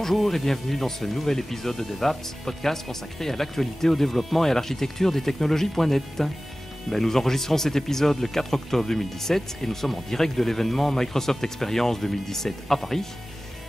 Bonjour et bienvenue dans ce nouvel épisode de DevApps, podcast consacré à l'actualité, au développement et à l'architecture des technologies.net. Ben, nous enregistrons cet épisode le 4 octobre 2017 et nous sommes en direct de l'événement Microsoft Experience 2017 à Paris.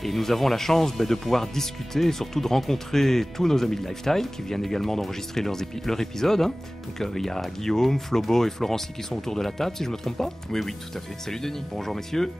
Et nous avons la chance ben, de pouvoir discuter et surtout de rencontrer tous nos amis de Lifetime qui viennent également d'enregistrer leur épisode. Hein. Donc euh, il y a Guillaume, Flobo et Florency qui sont autour de la table, si je ne me trompe pas. Oui, oui, tout à fait. Salut Denis. Bonjour messieurs.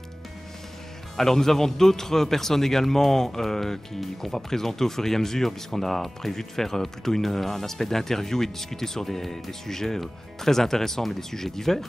Alors nous avons d'autres personnes également euh, qu'on va présenter au fur et à mesure, puisqu'on a prévu de faire euh, plutôt un aspect d'interview et de discuter sur des, sujets euh, très intéressants, mais des sujets divers.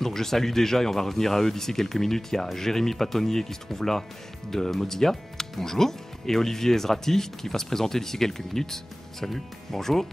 Donc je salue déjà, et on va revenir à eux d'ici quelques minutes, il y a Jérémy Patonnier qui se trouve là de Mozilla. Bonjour. Et Olivier Ezrati qui va se présenter d'ici quelques minutes. Salut. Bonjour.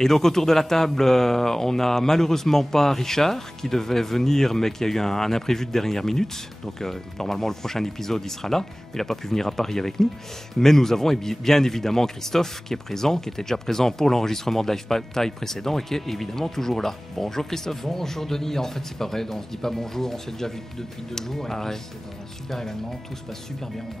Et donc autour de la table, euh, on n'a malheureusement pas Richard qui devait venir mais qui a eu un, imprévu de dernière minute. Donc euh, normalement le prochain épisode il sera là. Il n'a pas pu venir à Paris avec nous. Mais nous avons bien évidemment Christophe qui est présent, qui était déjà présent pour l'enregistrement de Lifetime précédent et qui est évidemment toujours là. Bonjour Christophe. Bonjour Denis. En fait c'est pas vrai, on se dit pas bonjour, on s'est déjà vu depuis deux jours et ah c'est un super événement, tout se passe super bien, on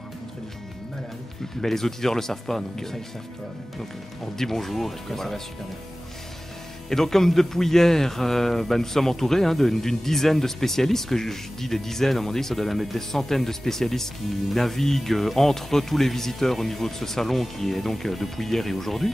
a rencontré des gens mais les auditeurs le savent pas, donc, euh, ils savent pas, donc on dit bonjour. En tout cas, ça va super bien. Et donc, comme depuis hier, euh, bah, nous sommes entourés hein, d'une dizaine de spécialistes, que je, dis des dizaines, à mon avis, ça doit même être des centaines de spécialistes qui naviguent euh, entre tous les visiteurs au niveau de ce salon qui est donc depuis hier et aujourd'hui.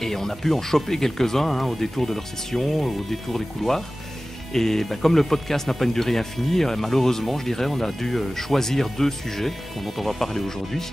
Et on a pu en choper quelques-uns hein, au détour de leur session, au détour des couloirs. Et ben, comme le podcast n'a pas une durée infinie, euh, malheureusement, je dirais, on a dû euh, choisir deux sujets dont on va parler aujourd'hui.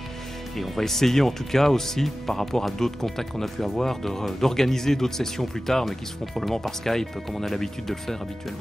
Et on va essayer en tout cas aussi, par rapport à d'autres contacts qu'on a pu avoir, d'organiser d'autres sessions plus tard, mais qui se feront probablement par Skype, comme on a l'habitude de le faire habituellement.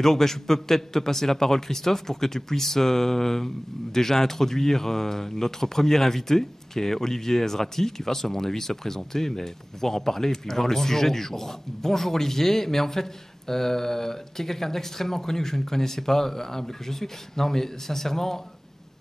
Et donc, ben, je peux peut-être te passer la parole, Christophe, pour que tu puisses euh, déjà introduire euh, notre premier invité, qui est Olivier Ezrati, qui va, à mon avis, se présenter, mais pour pouvoir en parler et puis voir le sujet du jour. Bonjour Olivier, mais en fait, euh, tu es quelqu'un d'extrêmement connu que je ne connaissais pas, humble que je suis. Non, mais sincèrement,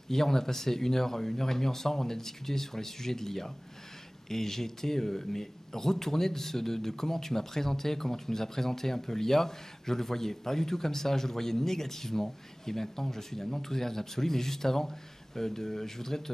hier, on a passé une heure, une heure et demie ensemble, on a discuté sur les sujets de l'IA. Et j'ai été mais retourner de, de, comment tu m'as présenté, comment tu nous as présenté un peu l'IA. Je le voyais pas du tout comme ça, je le voyais négativement. Et maintenant, je suis d'un enthousiasme absolu. Mais juste avant, euh, de, je voudrais te,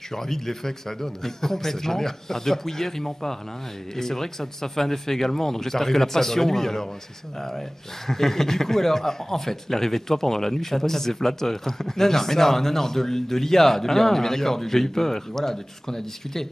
Je suis ravi de l'effet que ça donne. Mais complètement. ah, depuis hier, il m'en parle. Hein, et, c'est vrai que ça, ça, fait un effet également. Donc j'espère que la passion. Nuit, alors, c'est ça. Ah ouais. et, du coup, alors, ah, en fait. L'arrivée de toi pendant la nuit, je ne sais pas si c'est flatteur. Non, non, mais non, non, non, de, de l'IA. De l'IA, on est bien ah, d'accord. J'ai eu peur. voilà, de tout ce qu'on a discuté.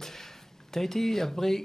Tu as été à peu près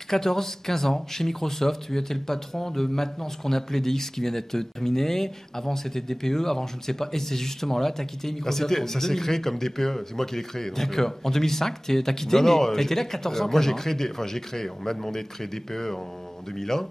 14-15 ans chez Microsoft. Tu étais le patron de maintenant ce qu'on appelait DX qui vient d'être terminé. Avant, c'était DPE. Avant, je ne sais pas. Et c'est justement là, tu as quitté Microsoft. Ah, ça s'est créé comme DPE. C'est moi qui l'ai créé. D'accord. Euh, en 2005, tu as quitté. tu as été là 14 ans. moi, j'ai créé, enfin, j'ai créé. On m'a demandé de créer DPE en 2001.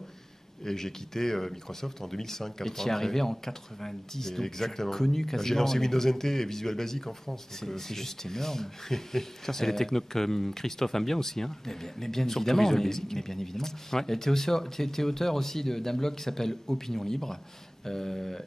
Et j'ai quitté euh, Microsoft en 2005. Et tu es arrivé en 90. Donc exactement. Connu J'ai lancé Windows NT et Visual Basic en France. C'est euh, juste énorme. Ça, c'est les euh, technos que Christophe aime bien aussi. Hein. Mais, bien, évidemment. Mais, bien évidemment. Tu es, auteur aussi d'un blog qui s'appelle Opinion Libre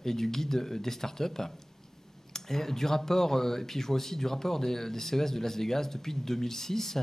et du guide des startups. Et du rapport, et puis je vois aussi du rapport des, des CES de Las Vegas depuis 2006.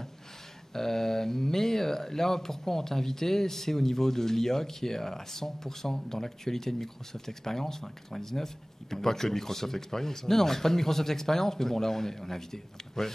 Euh, mais euh, là, pourquoi on t'a invité? C'est au niveau de l'IA qui est à 100% dans l'actualité de Microsoft Experience, enfin 99. Et pas que de Microsoft Experience. Hein. Non, non, pas de Microsoft Experience, mais bon, là, on est, on est invité. Ouais.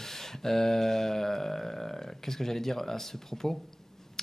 Euh, qu'est-ce que j'allais dire à ce propos?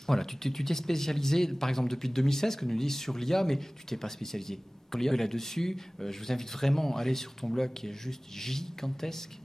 Voilà, tu t'es spécialisé, par exemple, depuis 2016, que nous dit sur l'IA, mais tu t'es pas spécialisé là-dessus. je vous invite vraiment à aller sur ton blog qui est juste gigantesque.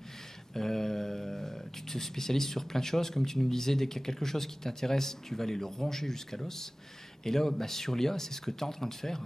Euh, tu te spécialises sur plein de choses. Comme tu nous disais, dès qu'il y a quelque chose qui t'intéresse, tu vas aller le ronger jusqu'à l'os. Et là, bah, sur l'IA, c'est ce que tu es en train de faire.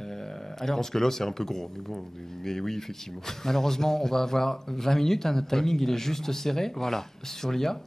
Euh, alors, Je pense que l'os c'est un peu gros, mais bon, mais oui, effectivement. Malheureusement, on va avoir 20 minutes. Hein, notre timing, il est juste serré voilà. sur l'IA.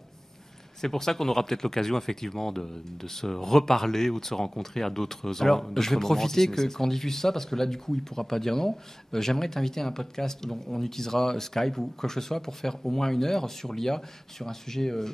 C'est pour ça qu'on aura peut-être l'occasion effectivement de, se reparler ou de se rencontrer à d'autres Alors, je vais profiter qu'on diffuse ça parce que là, du coup, il ne pourra pas dire non. Euh, j'aimerais t'inviter à un podcast dont on utilisera Skype ou quoi que ce soit pour faire au moins une heure sur l'IA, sur un sujet euh,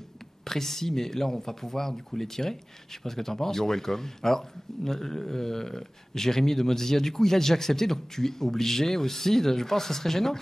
précis, mais là, on va pouvoir du coup les tirer. Je ne sais pas ce que tu en penses. You're welcome. Alors, euh, Jérémy de Mozilla, du coup, il a déjà accepté, donc tu es obligé aussi, je pense que ce serait gênant.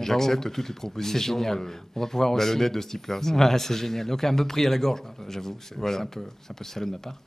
J'accepte toutes les propositions génial. On va pouvoir aussi... malhonnêtes de ce type-là. Ouais, c'est génial. Donc un peu pris à la gorge, j'avoue. C'est un, peu, un peu salaud de ma part.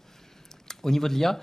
Au niveau de l'IA,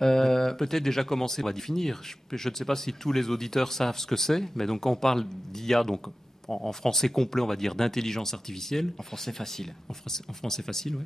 euh, Peut-être déjà commencer à définir. Je, ne sais pas si tous les auditeurs savent ce que c'est, mais donc quand on parle d'IA, donc en, français complet, on va dire d'intelligence artificielle. En français facile. En français, en français facile, oui.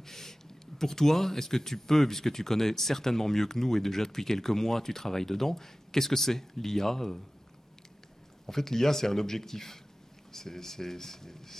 Pour toi, est-ce que tu peux, puisque tu connais certainement mieux que nous et déjà depuis quelques mois tu travailles dedans, qu'est-ce que c'est l'IA euh? En fait, l'IA, c'est un objectif. C'est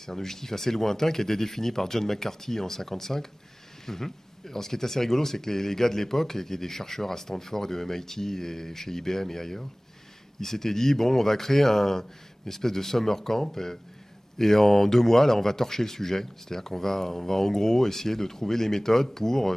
un objectif assez lointain qui a été défini par John McCarthy en 1955. Alors, ce qui est assez rigolo, c'est que les, gars de l'époque, qui étaient des chercheurs à Stanford, de MIT et chez IBM et ailleurs, ils s'étaient dit bon, on va créer un, une espèce de summer camp. Euh, et en deux mois, là, on va torcher le sujet. C'est-à-dire qu'on va, on va en gros essayer de trouver les méthodes pour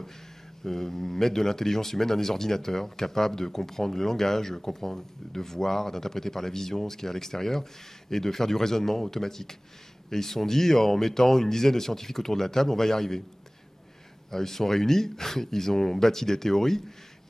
euh, mettre de l'intelligence humaine dans des ordinateurs, capables de comprendre le langage, de voir, d'interpréter par la vision ce qui est à l'extérieur, et de faire du raisonnement automatique. Et ils se sont dit, en mettant une dizaine de scientifiques autour de la table, on va y arriver. ils se sont réunis, ils ont bâti des théories,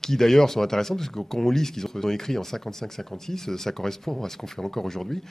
qui d'ailleurs sont intéressantes, parce que quand on lit ce qu'ils ont écrit en 55-56, ça correspond à ce qu'on fait encore aujourd'hui.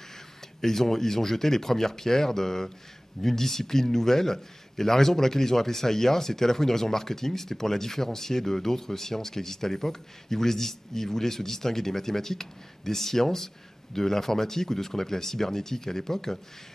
Et ils ont jeté les premières pierres d'une discipline nouvelle. Et la raison pour laquelle ils ont appelé ça IA, c'était à la fois une raison marketing, c'était pour la différencier de d'autres sciences qui existaient à l'époque. Ils voulaient, ils voulaient se distinguer des mathématiques, des sciences, de l'informatique ou de ce qu'on appelait la cybernétique à l'époque.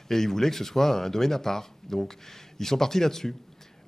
Et ils voulaient que ce soit un domaine à part. Donc, ils sont partis là-dessus.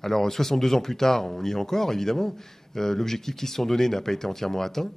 Alors, 62 ans plus tard, on y est encore, évidemment. Euh, l'objectif qu'ils se sont donné n'a pas été entièrement atteint.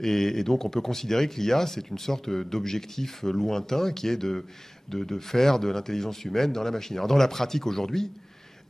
Et, donc on peut considérer que l'IA, c'est une sorte d'objectif lointain qui est de, de, faire de l'intelligence humaine dans la machine. Alors dans la pratique aujourd'hui,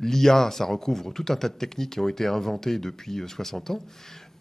l'IA, ça recouvre tout un tas de techniques qui ont été inventées depuis 60 euh, ans,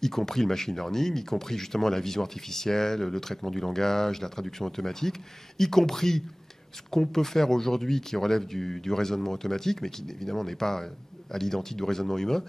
y compris le machine learning, y compris justement la vision artificielle, le traitement du langage, la traduction automatique, y compris ce qu'on peut faire aujourd'hui qui relève du, raisonnement automatique, mais qui évidemment n'est pas à l'identique du raisonnement humain,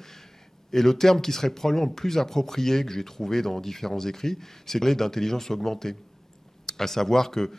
et le terme qui serait probablement le plus approprié que j'ai trouvé dans différents écrits, c'est d'intelligence augmentée. À savoir que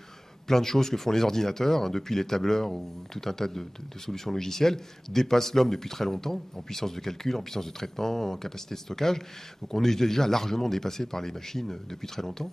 plein de choses que font les ordinateurs, hein, depuis les tableurs ou tout un tas de, solutions logicielles, dépassent l'homme depuis très longtemps, en puissance de calcul, en puissance de traitement, en capacité de stockage. Donc on est déjà largement dépassé par les machines depuis très longtemps.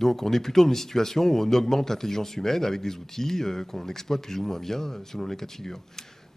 Donc on est plutôt dans une situation où on augmente l'intelligence humaine avec des outils euh, qu'on exploite plus ou moins bien euh, selon les cas de figure.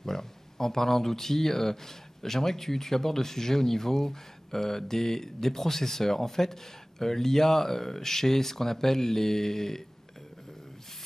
Voilà. En parlant d'outils, euh, J'aimerais que tu, abordes le sujet au niveau euh, des, processeurs. En fait, euh, l'IA euh, chez ce qu'on appelle les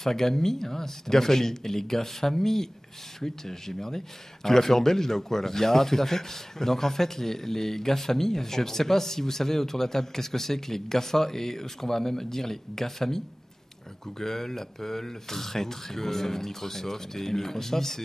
FAGAMI, hein, GAFAMI. Et les GAFAMI, flûte, j'ai merdé. Tu l'as fait en belge là ou quoi là IA, tout à fait. Donc en fait, les, les GAFAMI, je ne sais pas si vous savez autour de la table qu'est-ce que c'est que les GAFA et ce qu'on va même dire les GAFAMI. Google, Apple, Facebook, euh, Microsoft et, Microsoft.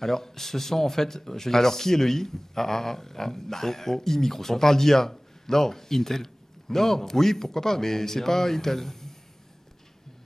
Alors, ce sont en fait. Alors, qui est le I ah, ah, ah, bah, oh, oh. I Microsoft. On parle d'IA. Non. Intel. Non, oui, pourquoi pas, mais c'est pas Intel.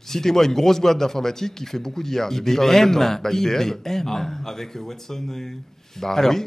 Citez-moi une grosse boîte d'informatique qui fait beaucoup d'IA. IBM. Bah, IBM. avec euh, Watson et. Bah Alors, oui.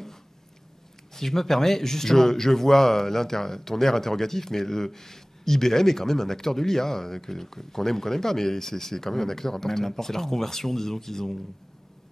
Si je me permets, justement. Je, je vois ton air interrogatif, mais le, IBM est quand même un acteur de l'IA, euh, qu'on aime ou qu'on n'aime pas, mais c'est quand même un acteur important. C'est la reconversion, disons, qu'ils ont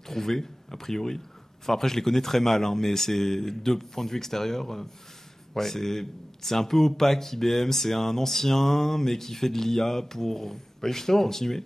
trouvé, a priori. Enfin, après, je les connais très mal, hein, mais c'est deux points de vue extérieurs. Euh, c'est un peu opaque, IBM. C'est un ancien, mais qui fait de l'IA pour bah, continuer.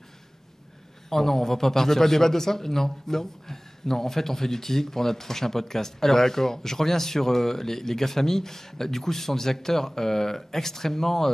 Oh non, on va pas partir. Tu veux pas débattre de ça? Non. Non? Non, en fait, on fait du teasing pour notre prochain podcast. Alors, je reviens sur euh, les, les GAFAMI. Euh, du coup, ce sont des acteurs euh, extrêmement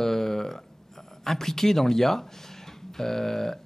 impliqués dans l'IA.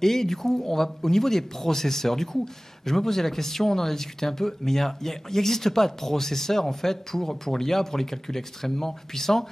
et du coup, on va au niveau des processeurs. Du coup, je me posais la question, on en a discuté un peu, mais il n'existe pas de processeur en fait pour, l'IA, pour les calculs extrêmement puissants.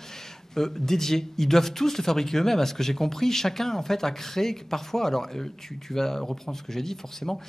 dédiés. Ils doivent tous le fabriquer eux-mêmes, à ce que j'ai compris. Chacun, en fait, a créé parfois. Alors, tu, tu, vas reprendre ce que j'ai dit, forcément.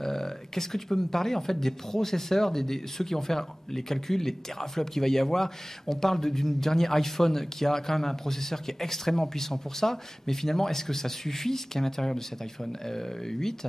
Euh, qu'est-ce que tu peux me parler en fait des processeurs, des, ceux qui vont faire les calculs, les teraflops qu'il va y avoir? On parle d'une dernière iPhone qui a quand même un processeur qui est extrêmement puissant pour ça, mais finalement, est-ce que ça suffit ce qui est à l'intérieur de cet iPhone 8 euh,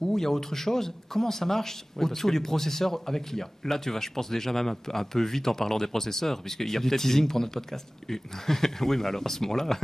ou il y a autre chose Comment ça marche autour du processeur avec l'IA Là, tu vas, je pense, déjà même un peu, vite en parlant des processeurs. puisqu'il y a peut-être. teasing pour notre podcast. oui, mais alors à ce moment-là,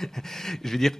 je veux dire,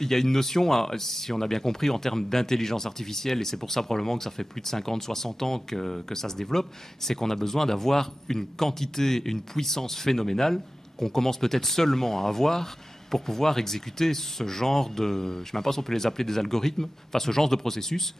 il y a une notion, si on a bien compris, en termes d'intelligence artificielle, et c'est pour ça probablement que ça fait plus de 50, 60 ans que, que ça se développe, c'est qu'on a besoin d'avoir une quantité, une puissance phénoménale qu'on commence peut-être seulement à avoir pour pouvoir exécuter ce genre de, je ne sais même pas si on peut les appeler des algorithmes, enfin ce genre de processus,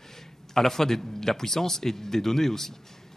à la fois de la puissance et des données aussi.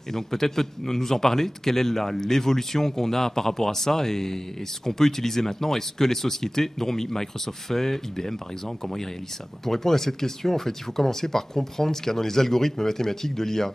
Et donc peut-être peut nous en parler, quelle est l'évolution qu'on a par rapport à ça et, ce qu'on peut utiliser maintenant et ce que les sociétés, dont Microsoft fait, IBM par exemple, comment ils réalisent ça Pour répondre à cette question, en fait, il faut commencer par comprendre ce qu'il y a dans les algorithmes mathématiques de l'IA,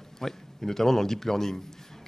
et notamment dans le deep learning.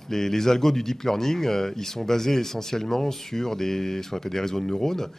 Les, les algos du deep learning, euh, ils sont basés essentiellement sur des, ce qu'on appelle des réseaux de neurones.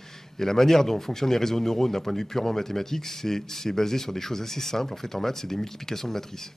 Et la manière dont fonctionnent les réseaux de neurones d'un point de vue purement mathématique, c'est basé sur des choses assez simples. En fait, en maths, c'est des multiplications de matrices.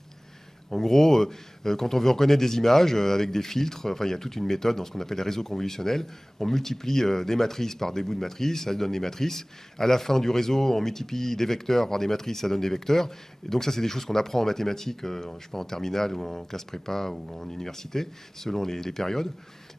En gros, euh, euh, quand on veut reconnaître des images euh, avec des filtres, enfin, il y a toute une méthode dans ce qu'on appelle les réseaux convolutionnels. On multiplie des matrices par des bouts de matrices, ça donne des matrices. À la fin du réseau, on multiplie des vecteurs par des matrices, ça donne des vecteurs. Et donc ça, c'est des choses qu'on apprend en mathématiques, je sais pas, en terminale ou en classe prépa ou en université, selon les, périodes.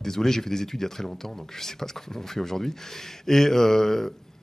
Désolé, j'ai fait des études il y a très longtemps, donc je ne sais pas ce qu'on fait aujourd'hui. Et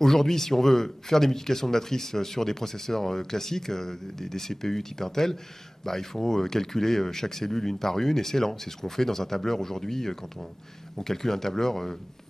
Aujourd'hui, si on veut faire des multiplications de matrices sur des processeurs classiques, des, CPU type Intel, bah, il faut euh, calculer euh, chaque cellule une par une, et c'est lent. C'est ce qu'on fait dans un tableur aujourd'hui euh, quand on, calcule un tableur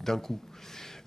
d'un coup.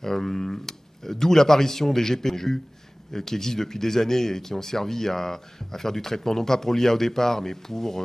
D'où l'apparition des GPU qui existent depuis des années et qui ont servi à, faire du traitement, non pas pour l'IA au départ, mais pour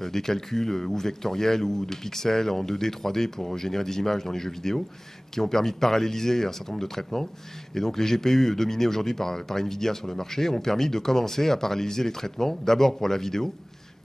des calculs ou vectoriels ou de pixels en 2D, 3D pour générer des images dans les jeux vidéo, qui ont permis de paralléliser un certain nombre de traitements. Et donc les GPU dominés aujourd'hui par, NVIDIA sur le marché ont permis de commencer à paralléliser les traitements, d'abord pour la vidéo,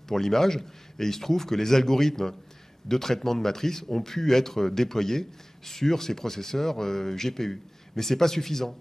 pour l'image. Et il se trouve que les algorithmes de traitement de matrice ont pu être déployés sur ces processeurs euh, GPU. Mais ce n'est pas suffisant.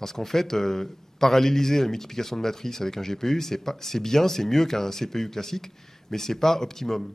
Parce qu'en fait, euh, paralléliser la multiplication de matrice avec un GPU, c'est bien, c'est mieux qu'un CPU classique, mais ce n'est pas optimum.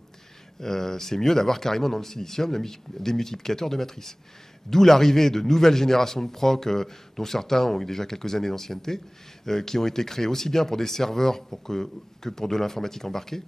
Euh, c'est mieux d'avoir carrément dans le silicium des multiplicateurs de matrice. D'où l'arrivée de nouvelles générations de proc, dont certains ont eu déjà quelques années d'ancienneté, euh, qui ont été créés aussi bien pour des serveurs que, pour de l'informatique embarquée,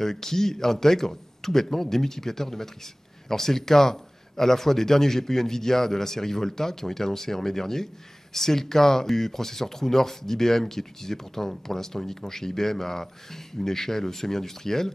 euh, qui intègrent tout bêtement des multiplicateurs de matrices. Alors c'est le cas à la fois des derniers GPU NVIDIA de la série Volta, qui ont été annoncés en mai dernier, c'est le cas du processeur True North d'IBM, qui est utilisé pourtant pour l'instant uniquement chez IBM à une échelle semi-industrielle.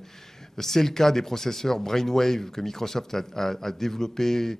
C'est le cas des processeurs Brainwave que Microsoft a, a, développé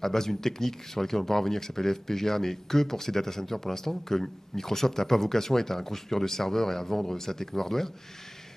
à base d'une technique sur laquelle on pourra revenir qui s'appelle FPGA, mais que pour ces data centers pour l'instant, que Microsoft n'a pas vocation à être un constructeur de serveurs et à vendre sa techno hardware.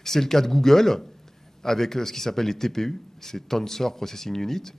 C'est le cas de Google avec euh, ce qui s'appelle les TPU, c'est Tensor Processing Unit,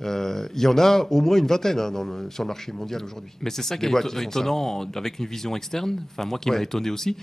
euh, il y en a au moins une vingtaine hein, sur le marché mondial aujourd'hui. Mais c'est ça qui est étonnant avec une vision externe, enfin moi qui m'a étonné aussi,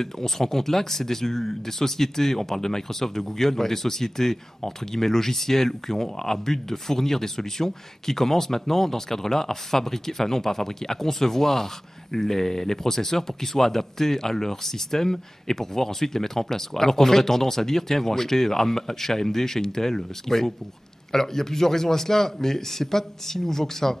on se rend compte là que c'est des, sociétés, on parle de Microsoft, de Google, donc des sociétés entre guillemets logicielles ou qui ont à but de fournir des solutions, qui commencent maintenant dans ce cadre-là à fabriquer, enfin non pas à fabriquer, à concevoir les, processeurs pour qu'ils soient adaptés à leur système et pour pouvoir ensuite les mettre en place. Quoi. Alors, qu'on aurait tendance à dire, tiens, ils vont acheter chez AMD, chez Intel, ce qu'il faut pour. Alors, il y a plusieurs raisons à cela, mais ce n'est pas si nouveau que ça.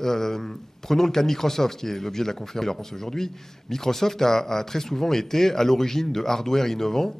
Euh, prenons le cas de Microsoft, qui est l'objet de la conférence aujourd'hui. Microsoft a, très souvent été à l'origine de hardware innovant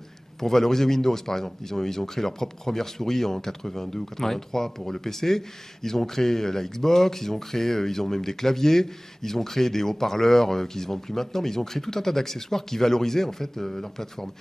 pour valoriser Windows, par exemple. Ils ont, ils ont créé leur propre première souris en 82 ou 83 pour le PC. Ils ont créé la Xbox, ils ont créé, euh, ils ont même des claviers, ils ont créé des haut-parleurs euh, qui se vendent plus maintenant, mais ils ont créé tout un tas d'accessoires qui valorisaient en fait euh, leur plateforme.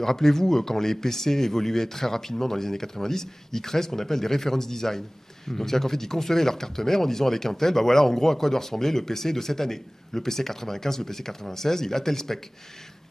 Rappelez-vous, quand les PC évoluaient très rapidement dans les années 90, ils créaient ce qu'on appelle des reference design. Mhm. Donc, c'est-à-dire qu'en fait, ils concevaient leur carte mère en disant avec un tel, bah voilà, en gros, à quoi doit ressembler le PC de cette année. Le PC 95, le PC 96, il a tel spec.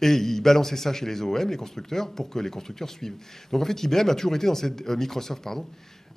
Et ils balançaient ça chez les OEM, les constructeurs, pour que les constructeurs suivent. Donc en fait, IBM a toujours été dans cette euh, Microsoft, pardon,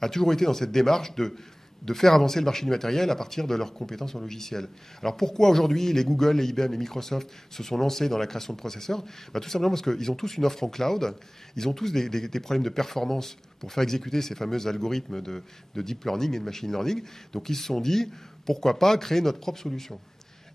a toujours été dans cette démarche de de faire avancer le marché du matériel à partir de leurs compétences en logiciel. Alors pourquoi aujourd'hui les Google, les IBM, les Microsoft se sont lancés dans la création de processeurs? Bah, Tout simplement parce qu'ils ont tous une offre en cloud, ils ont tous des, problèmes de performance pour faire exécuter ces fameux algorithmes de, de, deep learning et de machine learning. Donc ils se sont dit, pourquoi pas créer notre propre solution?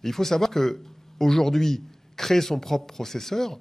Il faut savoir qu'aujourd'hui, créer son propre processeur,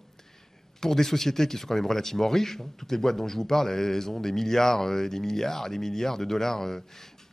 pour des sociétés qui sont quand même relativement riches, hein, toutes les boîtes dont je vous parle, elles ont des milliards et euh, des milliards et des milliards de dollars euh,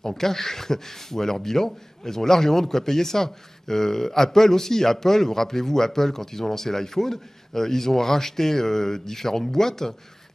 en cash ou à leur bilan, elles ont largement de quoi payer ça. Euh, Apple aussi, Apple, vous rappelez-vous Apple quand ils ont lancé l'iPhone, ils ont racheté différentes boîtes,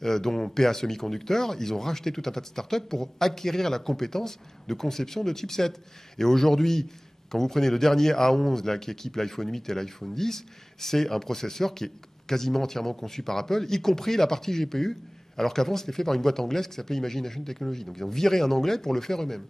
dont PA Semiconductor, ils ont racheté tout un tas de startups pour acquérir la compétence de conception de chipsets. Et aujourd'hui, quand vous prenez le dernier A11 là, qui équipe l'iPhone 8 et l'iPhone 10, c'est un processeur qui est quasiment entièrement conçu par Apple, y compris la partie GPU, alors qu'avant c'était fait par une boîte anglaise qui s'appelait Imagination Technology. Donc ils ont viré un anglais pour le faire eux-mêmes.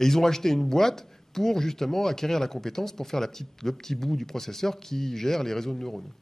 Et ils ont acheté une boîte pour justement acquérir la compétence pour faire le petit bout du processeur qui gère les réseaux de neurones.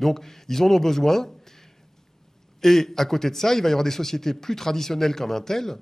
Donc, ils en ont besoin. Et à côté de ça, il va y avoir des sociétés plus traditionnelles comme Intel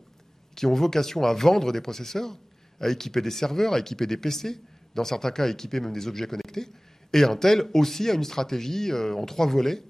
qui ont vocation à vendre des processeurs, à équiper des serveurs, à équiper des PC, dans certains cas à équiper même des objets connectés. Et Intel aussi a une stratégie euh, en trois volets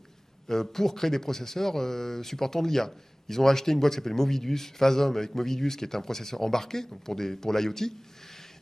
euh, pour créer des processeurs euh, supportant de l'IA. Ils ont acheté une boîte qui s'appelle Movidius, Phasm avec Movidius, qui est un processeur embarqué pour l'IoT.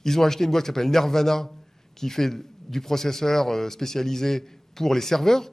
Ils ont acheté une boîte qui s'appelle Nervana, qui fait du processeur spécialisé pour les serveurs.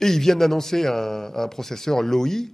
Et ils viennent d'annoncer un, processeur LOI.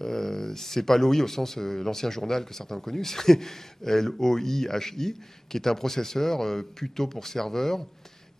Euh, c'est pas LOI au sens l'ancien journal que certains ont connu, c'est L-O-I-H-I, qui est un processeur plutôt pour serveurs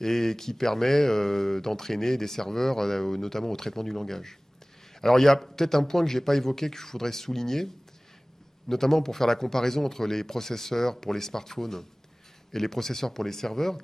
et qui permet euh, d'entraîner des serveurs, euh, notamment au traitement du langage. Alors il y a peut-être un point que je n'ai pas évoqué que je voudrais souligner, notamment pour faire la comparaison entre les processeurs pour les smartphones et les processeurs pour les serveurs.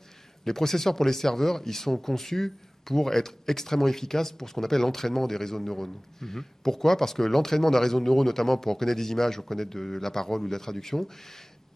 Les processeurs pour les serveurs, ils sont conçus pour être extrêmement efficaces pour ce qu'on appelle l'entraînement des réseaux de neurones. Mm-hmm. Pourquoi? Parce que l'entraînement d'un réseau de neurones, notamment pour reconnaître des images, reconnaître de la parole ou de la traduction,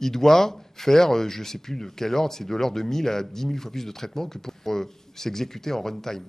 il doit faire, euh, je ne sais plus de quel ordre, c'est de l'ordre de 1000 à 10 000 fois plus de traitement que pour euh, s'exécuter en runtime.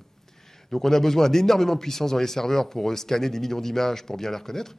Donc on a besoin d'énormément de puissance dans les serveurs pour euh, scanner des millions d'images pour bien les reconnaître.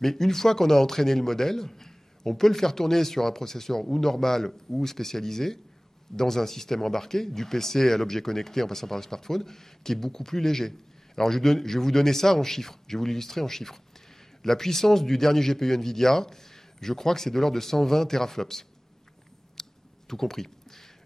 Mais une fois qu'on a entraîné le modèle, on peut le faire tourner sur un processeur ou normal ou spécialisé dans un système embarqué, du PC à l'objet connecté en passant par le smartphone, qui est beaucoup plus léger. Alors je, je vais vous donner ça en chiffres, je vais vous l'illustrer en chiffres. La puissance du dernier GPU NVIDIA, je crois que c'est de l'ordre de 120 teraflops. Tout compris.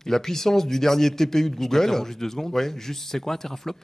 La puissance du dernier TPU de Google. Juste deux secondes. Juste, c'est quoi un teraflop?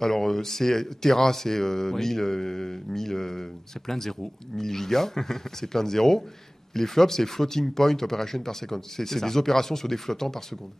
Alors, euh, c'est Tera, c'est 1000, euh, euh, c'est plein de zéros. 1000 gigas. c'est plein de zéros. Les flops, c'est floating point operation per second. C'est des opérations sur des flottants par seconde.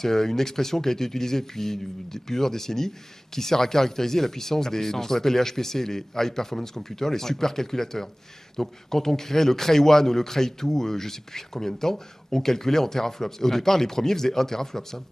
C'est une expression qui a été utilisée depuis plusieurs décennies, qui sert à caractériser la puissance, des, de ce qu'on appelle les HPC, les High Performance Computers, les supercalculateurs. Donc, quand on créait le Cray 1 ou le Cray 2, euh, je ne sais plus combien de temps, on calculait en teraflops. au départ, les premiers faisaient 1 teraflops. Hein.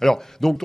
Alors, donc,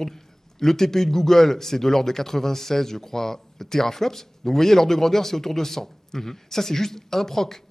le TPU de Google, c'est de l'ordre de 96, je crois, teraflops. Donc, vous voyez, l'ordre de grandeur, c'est autour de 100. Mhm. Ça, c'est juste un proc.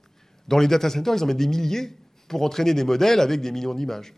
Dans les data centers, ils en mettent des milliers pour entraîner des modèles avec des millions d'images.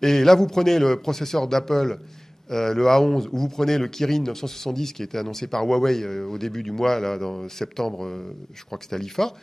Et là, vous prenez le processeur d'Apple, euh, le A11, ou vous prenez le Kirin 970 qui a été annoncé par Huawei euh, au début du mois, là, dans septembre, euh, je crois que c'était à l'IFA,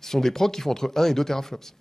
ce sont des procs qui font entre 1 et 2 teraflops.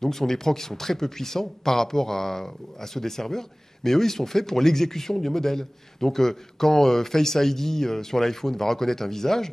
Donc ce sont des procs qui sont très peu puissants par rapport à, ceux des serveurs, mais eux, ils sont faits pour l'exécution du modèle. Donc quand Face ID sur l'iPhone va reconnaître un visage,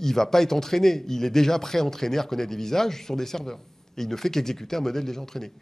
il ne va pas être entraîné. Il est déjà pré-entraîné à reconnaître des visages sur des serveurs. Et il ne fait qu'exécuter un modèle déjà entraîné.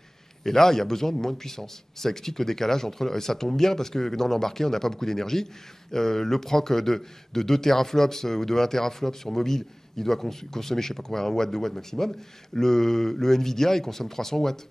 Et là, il y a besoin de moins de puissance. Ça explique le décalage entre. Et ça tombe bien parce que dans l'embarqué, on n'a pas beaucoup d'énergie. Euh, le proc de, 2 teraflops euh, ou de 1 teraflops sur mobile, il doit consommer, je ne sais pas quoi, 1 watt, 2 watts maximum. Le, Nvidia, il consomme 300 watts.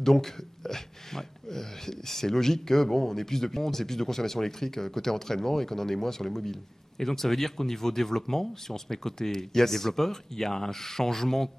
Donc, euh, c'est logique que bon, on ait plus de c'est plus de consommation électrique côté entraînement et qu'on en ait moins sur les mobiles. Et donc ça veut dire qu'au niveau développement, si on se met côté développeur, il y a un changement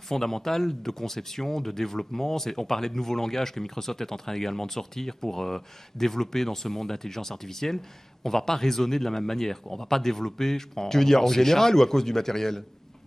fondamental de conception, de développement. On parlait de nouveaux langages que Microsoft est en train également de sortir pour euh, développer dans ce monde d'intelligence artificielle. On ne va pas raisonner de la même manière. On ne va pas développer. Je prends, tu veux dire en général ou à cause du matériel?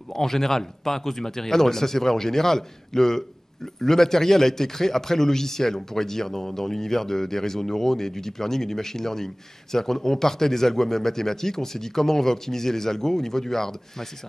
En général, pas à cause du matériel. Ah non, ça c'est vrai en général. Le, le matériel a été créé après le logiciel, on pourrait dire, dans, l'univers des réseaux neurones et du deep learning et du machine learning. C'est-à-dire qu'on partait des algos mathématiques, on s'est dit comment on va optimiser les algos au niveau du hard.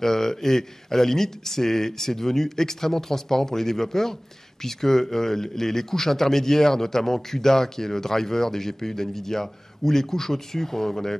Euh, et à la limite, c'est devenu extrêmement transparent pour les développeurs, puisque euh, les, couches intermédiaires, notamment CUDA, qui est le driver des GPU d'NVIDIA, ou les couches au-dessus,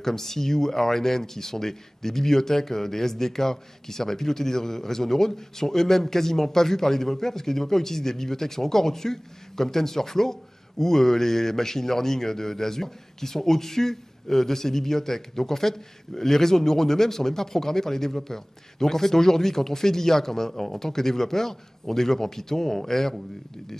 comme CU, RNN, qui sont des, bibliothèques, euh, des SDK qui servent à piloter des réseaux neurones, sont eux-mêmes quasiment pas vus par les développeurs parce que les développeurs utilisent des bibliothèques qui sont encore au-dessus, comme TensorFlow ou euh, les machine learning d'Azure, qui sont au-dessus euh, de ces bibliothèques. Donc en fait, les réseaux de neurones eux-mêmes sont même pas programmés par les développeurs. Donc en fait, aujourd'hui, quand on fait de l'IA en, en, tant que développeur, on développe en Python, en R ou des,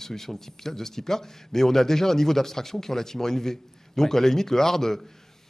solutions de, type, de ce type-là, mais on a déjà un niveau d'abstraction qui est relativement élevé. Donc, à la limite, le hard,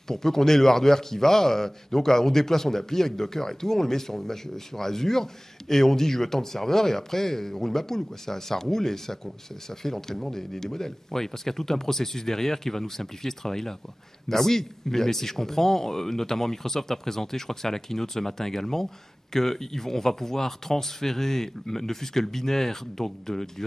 pour peu qu'on ait le hardware qui va. Euh, donc on déploie son appli avec Docker et tout, on le met sur, sur Azure et on dit je veux tant de serveurs et après roule ma poule. Quoi. Ça, ça roule et ça, ça fait l'entraînement des, des, modèles. Oui, parce qu'il y a tout un processus derrière qui va nous simplifier ce travail-là. Quoi. Bah oui. Mais, si je comprends, notamment Microsoft a présenté, je crois que c'est à la keynote ce matin également, qu'on va pouvoir transférer, ne fût-ce que le binaire, donc du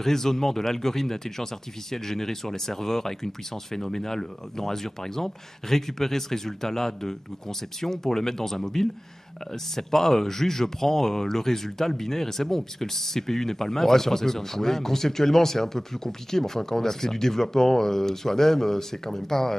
raisonnement de l'algorithme d'intelligence artificielle généré sur les serveurs avec une puissance phénoménale euh, dans Azure par exemple, récupérer ce résultat-là de, conception pour le mettre dans un mobile. Euh, c'est pas euh, juste je prends le résultat, le binaire et c'est bon, puisque le CPU n'est pas le même. le Conceptuellement, c'est un peu plus compliqué, mais enfin, quand on a fait du développement soi-même, c'est quand même pas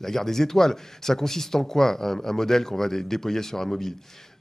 la guerre des étoiles. Ça consiste en quoi un, modèle qu'on va déployer sur un mobile?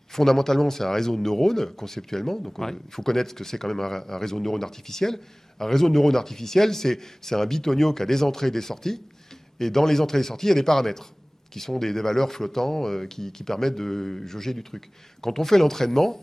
Fondamentalement, c'est un réseau de neurones, conceptuellement. Donc, il faut connaître que c'est quand même un, réseau de neurones artificiels. Un réseau de neurones artificiels, c'est un bitonio qui a des entrées et des sorties. Et dans les entrées et les sorties, il y a des paramètres qui sont des, valeurs flottants euh, qui, permettent de jauger du truc. Quand on fait l'entraînement,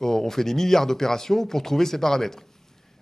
on fait des milliards d'opérations pour trouver ces paramètres.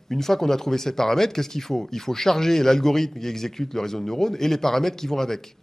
Une fois qu'on a trouvé ces paramètres, qu'est-ce qu'il faut? Il faut charger l'algorithme qui exécute le réseau de neurones et les paramètres qui vont avec.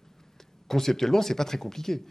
Conceptuellement, c'est pas très compliqué.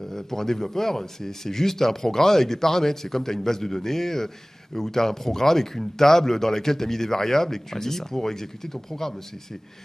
Euh, pour un développeur, c'est juste un programme avec des paramètres. C'est comme tu as une base de données euh, où tu as un programme avec une table dans laquelle tu as mis des variables et que tu lis pour exécuter ton programme.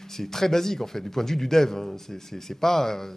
C'est très basique, en fait, du point de vue du dev. Hein. C'est pas, euh,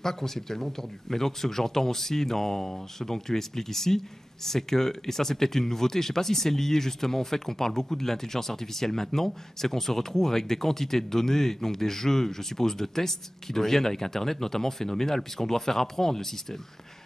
pas conceptuellement tordu. Mais donc, ce que j'entends aussi dans ce dont tu expliques ici, c'est que, et ça c'est peut-être une nouveauté, je ne sais pas si c'est lié justement au fait qu'on parle beaucoup de l'intelligence artificielle maintenant, c'est qu'on se retrouve avec des quantités de données, donc des jeux, je suppose, de tests, qui deviennent avec Internet notamment phénoménales, puisqu'on doit faire apprendre le système.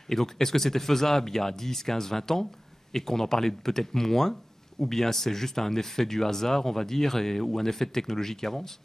Et donc, est-ce que c'était faisable il y a 10, 15, 20 ans, et qu'on en parlait peut-être moins, ou bien c'est juste un effet du hasard, on va dire, ou un effet de technologie qui avance?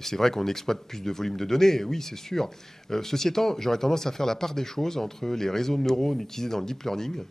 C'est vrai qu'on exploite plus de volume de données, oui, c'est sûr. Euh, ceci étant, j'aurais tendance à faire la part des choses entre les réseaux de neurones utilisés dans le deep learning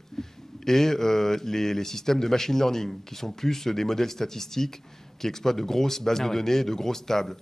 et euh, les, systèmes de machine learning, qui sont plus des modèles statistiques qui exploitent de grosses bases ah de données, de grosses tables.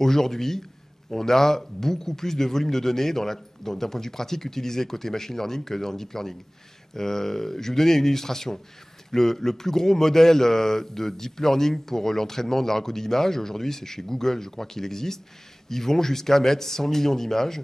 Aujourd'hui, on a beaucoup plus de volume de données d'un point de vue pratique utilisé côté machine learning que dans le deep learning. Euh, je vais vous donner une illustration. Le, plus gros modèle euh, de deep learning pour l'entraînement de la reconnaissance d'images, aujourd'hui, c'est chez Google, je crois qu'il existe. Ils vont jusqu'à mettre 100 millions d'images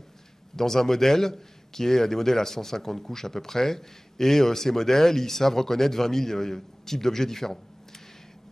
dans un modèle qui est des modèles à 150 couches à peu près. Et euh, ces modèles, ils savent reconnaître 20 000 euh, types d'objets différents.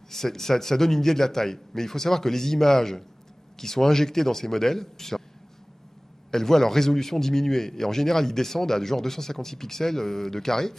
Ça, ça, donne une idée de la taille. Mais il faut savoir que les images qui sont injectées dans ces modèles, elles voient leur résolution diminuer. Et en général, ils descendent à genre 256 pixels de carré.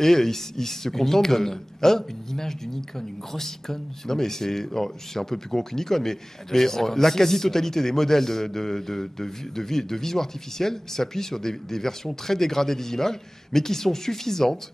Et ils, se contentent de. Hein une image d'une icône, une grosse icône. Non, mais c'est oh, un peu plus gros qu'une icône. Mais, mais la quasi-totalité des modèles de, de, de, de, de vision artificielle s'appuient sur des, versions très dégradées des images, mais qui sont suffisantes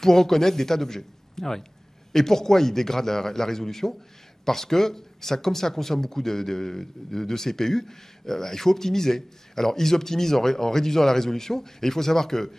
pour reconnaître des tas d'objets. Ah Et pourquoi ils dégradent la, résolution? Parce que ça, comme ça consomme beaucoup de, CPU, euh, il faut optimiser. Alors, ils optimisent en, en, réduisant la résolution. Et il faut savoir que euh,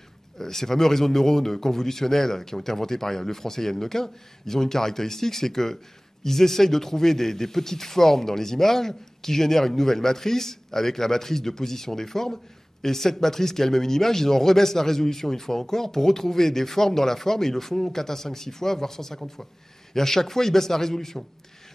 ces fameux réseaux de neurones convolutionnels qui ont été inventés par le français Yann Lequin, ils ont une caractéristique, c'est qu'ils essayent de trouver des, petites formes dans les images qui génèrent une nouvelle matrice avec la matrice de position des formes. Et cette matrice qui est elle-même une image, ils en rebaissent la résolution une fois encore pour retrouver des formes dans la forme et ils le font 4 à 5, 6 fois, voire 150 fois. Et à chaque fois, ils baissent la résolution.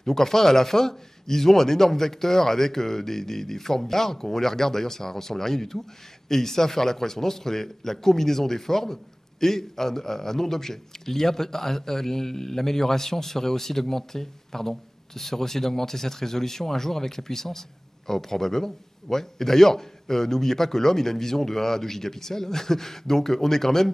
Donc enfin, à la fin, ils ont un énorme vecteur avec euh, des, formes bizarres. Quand on les regarde, d'ailleurs, ça ressemble à rien du tout. Et ils savent faire la correspondance entre la combinaison des formes et un, nom d'objet. L'IA, ah, euh, l'amélioration serait aussi d'augmenter, pardon, serait aussi d'augmenter cette résolution un jour avec la puissance? Oh, Probablement. Ouais. Et d'ailleurs, euh, n'oubliez pas que l'homme, il a une vision de 1 à 2 gigapixels. Donc, on est quand même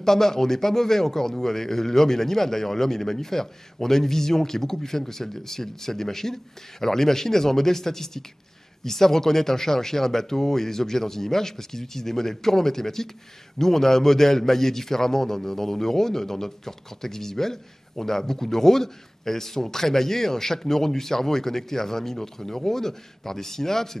pas mal, on n'est pas mauvais encore, nous, avec euh, l'homme et l'animal, d'ailleurs, l'homme et les mammifères. On a une vision qui est beaucoup plus fine que celle, celle des machines. Alors, les machines, elles ont un modèle statistique. Ils savent reconnaître un chat, un chien, un bateau et les objets dans une image parce qu'ils utilisent des modèles purement mathématiques. Nous, on a un modèle maillé différemment dans, nos neurones, dans notre cortex visuel. On a beaucoup de neurones. Elles sont très maillées. Hein. Chaque neurone du cerveau est connecté à 20 000 autres neurones par des synapses et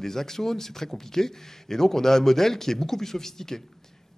des axones. C'est très compliqué. Et donc, on a un modèle qui est beaucoup plus sophistiqué.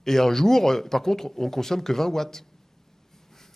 Et un jour, euh, par contre, on consomme que 20 watts.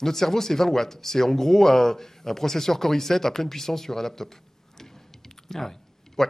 Notre cerveau, c'est 20 watts. C'est en gros un, processeur Core i7 à pleine puissance sur un laptop. Ah oui. Ouais.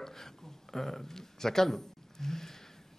Euh, ça calme.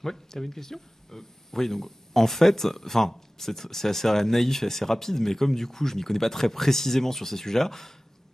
Oui, tu avais une question? Euh, Oui, donc en fait, enfin, c'est assez naïf et assez rapide, mais comme du coup je m'y connais pas très précisément sur ces sujets-là,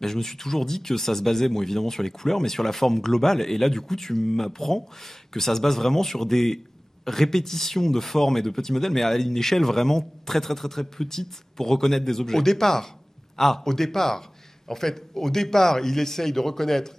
mais je me suis toujours dit que ça se basait, bon évidemment sur les couleurs, mais sur la forme globale. Et là, du coup, tu m'apprends que ça se base vraiment sur des répétition de formes et de petits modèles, mais à une échelle vraiment très très très très petite pour reconnaître des objets. Au départ. Ah. Au départ. En fait, au départ, il essaye de reconnaître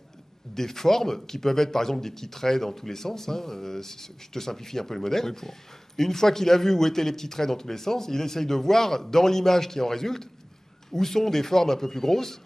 des formes qui peuvent être par exemple des petits traits dans tous les sens. Hein. Euh, je te simplifie un peu le modèle. Une fois qu'il a vu où étaient les petits traits dans tous les sens, il essaye de voir dans l'image qui en résulte où sont des formes un peu plus grosses.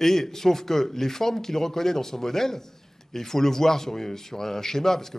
Et sauf que les formes qu'il reconnaît dans son modèle, et il faut le voir sur, un schéma, parce que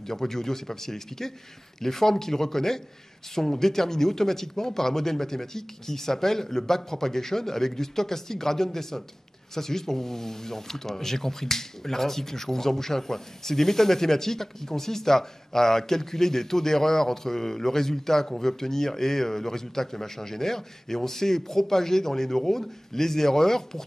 d'un point de vue audio, c'est pas facile à expliquer, les formes qu'il reconnaît sont déterminées automatiquement par un modèle mathématique qui s'appelle le backpropagation avec du stochastic gradient descent. Ça, c'est juste pour vous, en foutre. J'ai compris l'article, hein, Pour vous emboucher un coin. C'est des méthodes mathématiques qui consistent à, calculer des taux d'erreur entre le résultat qu'on veut obtenir et euh, le résultat que le machin génère. Et on sait propager dans les neurones les erreurs pour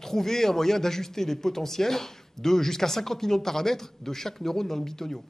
trouver un moyen d'ajuster les potentiels de jusqu'à 50 millions de paramètres de chaque neurone dans le bitonio.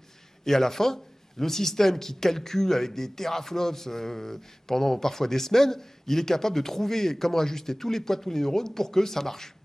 Et à la fin, le système qui calcule avec des teraflops euh, pendant parfois des semaines, il est capable de trouver comment ajuster tous les poids de tous les neurones pour que ça marche.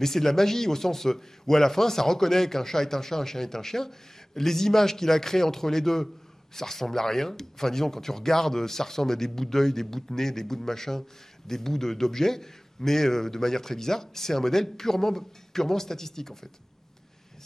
Mais c'est de la magie au sens où à la fin, ça reconnaît qu'un chat est un chat, un chien est un chien. Les images qu'il a créées entre les deux, ça ressemble à rien. Enfin, disons, quand tu regardes, ça ressemble à des bouts d'œil, des bouts de nez, des bouts de machin, des bouts d'objets, mais euh, de manière très bizarre. C'est un modèle purement, purement statistique, en fait.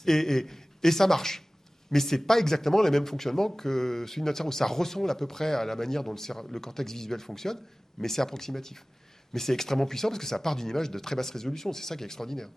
Et, et, ça marche. Mais c'est pas exactement le même fonctionnement que celui de notre cerveau. Ça ressemble à peu près à la manière dont le cortex visuel fonctionne, mais c'est approximatif. Mais c'est extrêmement puissant parce que ça part d'une image de très basse résolution. C'est ça qui est extraordinaire.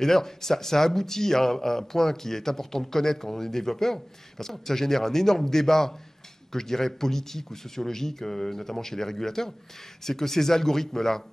Et d'ailleurs, ça, aboutit à un, point qui est important de connaître quand on est développeur, parce que ça génère un énorme débat que je dirais politique ou sociologique, euh, notamment chez les régulateurs, c'est que ces algorithmes-là,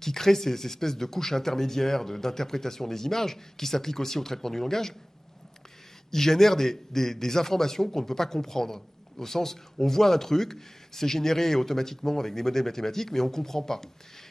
qui créent ces, espèces de couches intermédiaires d'interprétation des images, qui s'appliquent aussi au traitement du langage, ils génèrent des informations qu'on ne peut pas comprendre. Au sens, on voit un truc, c'est généré automatiquement avec des modèles mathématiques, mais on ne comprend pas.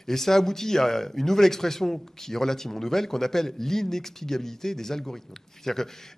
Et ça aboutit à une nouvelle expression qui est relativement nouvelle, qu'on appelle l'inexplicabilité des algorithmes.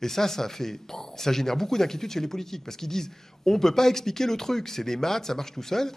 Et ça, ça, fait, ça génère beaucoup d'inquiétudes chez les politiques, parce qu'ils disent, on ne peut pas expliquer le truc, c'est des maths, ça marche tout seul,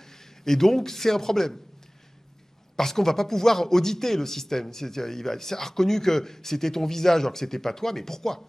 et donc c'est un problème. Parce qu'on ne va pas pouvoir auditer le système. A reconnu que c'était ton visage alors que ce n'était pas toi, mais pourquoi?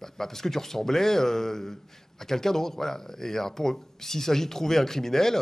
Bah, bah, Parce que tu ressemblais euh, à quelqu'un d'autre. Voilà. Et s'il s'agit de trouver un criminel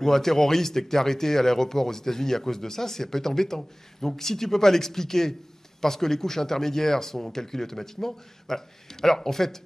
ou un terroriste et que tu es arrêté à l'aéroport aux États-Unis à cause de ça, ça peut être embêtant. Donc si tu ne peux pas l'expliquer parce que les couches intermédiaires sont calculées automatiquement, voilà. alors en fait,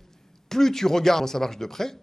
plus tu regardes comment ça marche de près,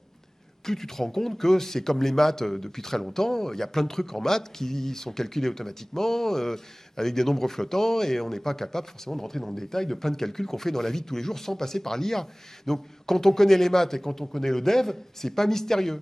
plus tu te rends compte que c'est comme les maths euh, depuis très longtemps. Il y a plein de trucs en maths qui sont calculés automatiquement, euh, avec des nombres flottants, et on n'est pas capable forcément de rentrer dans le détail de plein de calculs qu'on fait dans la vie de tous les jours sans passer par l'IA. Donc quand on connaît les maths et quand on connaît le dev, c'est pas mystérieux.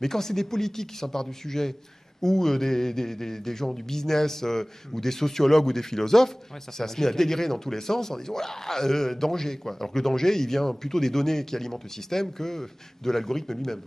Mais quand c'est des politiques qui s'emparent du sujet, ou euh, des, gens du business, ou des sociologues ou des philosophes, ça, se met à délirer dans tous les sens en disant voilà, danger. Quoi. Alors que le danger, il vient plutôt des données qui alimentent le système que de l'algorithme lui-même.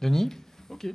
Denis? Ok.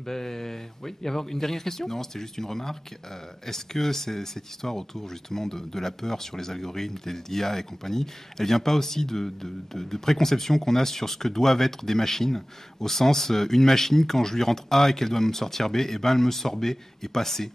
Ben, oui, il y avait une dernière question? Non, c'était juste une remarque. Euh, est-ce que cette histoire autour justement de, la peur sur les algorithmes, des IA et compagnie, elle vient pas aussi de, de, préconceptions qu'on a sur ce que doivent être des machines Au sens, euh, une machine, quand je lui rentre A et qu'elle doit me sortir B, et eh ben elle me sort B et pas C.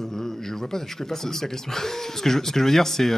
Euh, je vois pas, je ne pas compris ta question. Ce que je, ce que je veux dire, c'est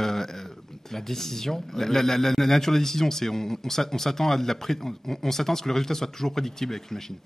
la décision. La, nature de la décision, c'est on, on s'attend à la on, s'attend à ce que le résultat soit toujours prédictible avec une machine.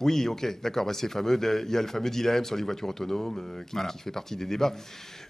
Oui, ok, d'accord. Bah, fameux. Il y a le fameux dilemme sur les voitures autonomes euh, qui, fait partie des débats.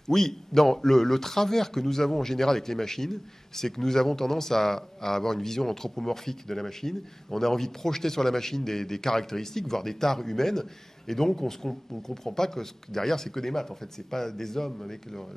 Oui, non, le, travers que nous avons en général avec les machines, c'est que nous avons tendance à, avoir une vision anthropomorphique de la machine. On a envie de projeter sur la machine des, caractéristiques, voire des tares humaines. Et donc, on ne comprend pas que derrière, c'est que des maths. En fait, c'est pas des hommes avec leur,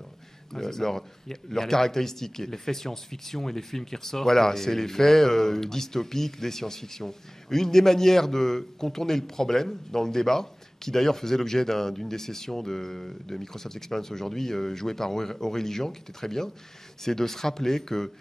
leurs caractéristiques. L'effet science-fiction et les films qui ressortent. Voilà, c'est l'effet euh, dystopique des science-fiction. Une des manières de contourner le problème dans le débat, qui d'ailleurs faisait l'objet d'une des sessions de, Microsoft Experience aujourd'hui, euh, jouée par Aurélie Jean, qui était très bien, c'est de se rappeler que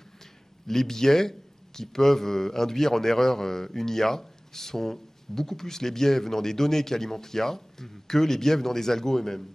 les biais qui peuvent euh, induire en erreur une IA sont beaucoup plus les biais venant des données qui alimentent l'IA mhm. que les biais venant des algos eux-mêmes.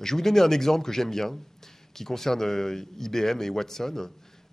Je vais vous donner un exemple que j'aime bien, qui concerne euh, IBM et Watson,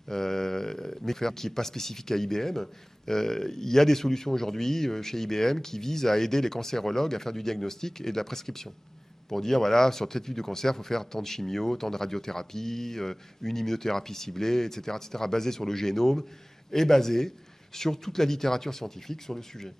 euh, mais qui n'est pas spécifique à IBM. Euh, il y a des solutions aujourd'hui chez IBM qui visent à aider les cancérologues à faire du diagnostic et de la prescription. Pour dire, voilà, sur tel type de cancer, il faut faire tant de chimio, tant de radiothérapie, une immunothérapie ciblée, etc., etc., basée sur le génome et basée sur toute la littérature scientifique sur le sujet.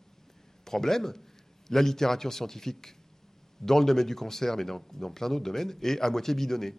Problème, la littérature scientifique dans le domaine du cancer, mais dans, plein d'autres domaines, est à moitié bidonnée.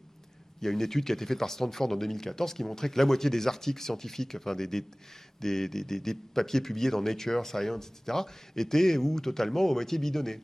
Il y a une étude qui a été faite par Stanford en 2014 qui montrait que la moitié des articles scientifiques, enfin des, des, papiers publiés dans Nature, Science, etc., étaient ou totalement à moitié bidonnés.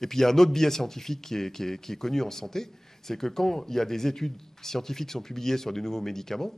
Et puis il y a un autre biais scientifique qui est, qui est connu en santé, c'est que quand il y a des études scientifiques qui sont publiées sur de nouveaux médicaments,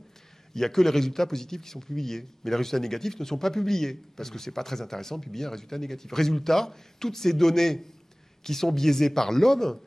il n'y a que les résultats positifs qui sont publiés. Mais les résultats négatifs ne sont pas publiés, parce que ce n'est pas très intéressant de publier un résultat négatif. Résultat, toutes ces données qui sont biaisées par l'homme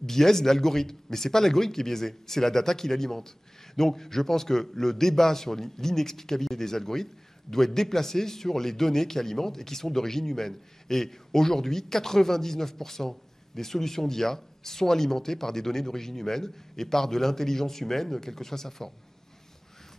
biaisent l'algorithme. Mais ce n'est pas l'algorithme qui est biaisé, c'est la data qui l'alimente. Donc je pense que le débat sur l'inexplicabilité des algorithmes doit être déplacé sur les données qui alimentent et qui sont d'origine humaine. Et aujourd'hui, 99% des solutions d'IA sont alimentées par des données d'origine humaine et par de l'intelligence humaine, quelle que soit sa forme.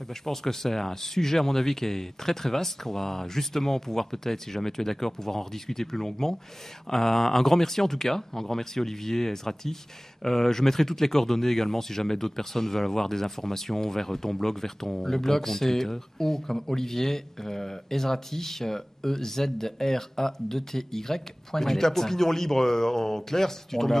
Eh ben, je pense que c'est un sujet, à mon avis, qui est très très vaste, qu'on va justement pouvoir peut-être, si jamais tu es d'accord, pouvoir en rediscuter plus longuement. Un, grand merci en tout cas, un grand merci Olivier Ezrati. Euh, je mettrai toutes les coordonnées également si jamais d'autres personnes veulent avoir des informations vers ton blog, vers ton Le blog, c'est O comme Olivier euh, Ezrati, E Z R A D T Y. Tu tapes opinion libre euh, en clair, tu tombes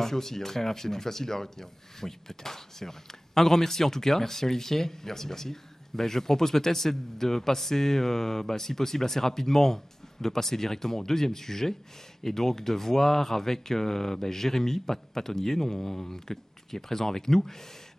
dessus aussi. Hein. C'est plus facile à retenir. Oui, peut-être, c'est vrai. Un grand merci en tout cas. Merci Olivier. Merci, merci. Ben, je propose peut-être de passer, euh, ben, si possible assez rapidement, de passer directement au deuxième sujet et donc de voir avec euh, ben, Jérémy Patonnier, qui est présent avec nous,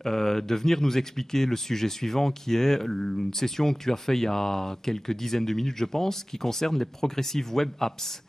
euh, de venir nous expliquer le sujet suivant qui est une session que tu as fait il y a quelques dizaines de minutes, je pense, qui concerne les progressive web apps.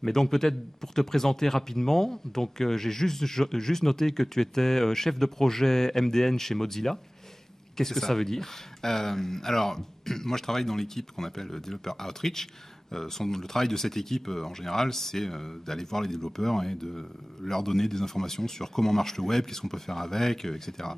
Mais donc peut-être pour te présenter rapidement, donc j'ai juste noté que tu étais chef de projet MDN chez Mozilla. Qu'est-ce que ça. veut dire? Euh, Alors, moi, je travaille dans l'équipe qu'on appelle Developer Outreach. Euh, le travail de cette équipe, euh, en général, c'est d'aller voir les développeurs et de leur donner des informations sur comment marche le web, qu'est-ce qu'on peut faire avec, etc.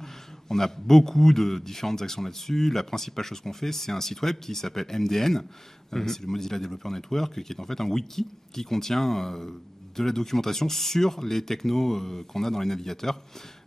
On a beaucoup de différentes actions là-dessus. La principale chose qu'on fait, c'est un site web qui s'appelle MDN. Mhm. C'est le Mozilla Developer Network, qui est en fait un wiki qui contient de la documentation sur les technos qu'on a dans les navigateurs.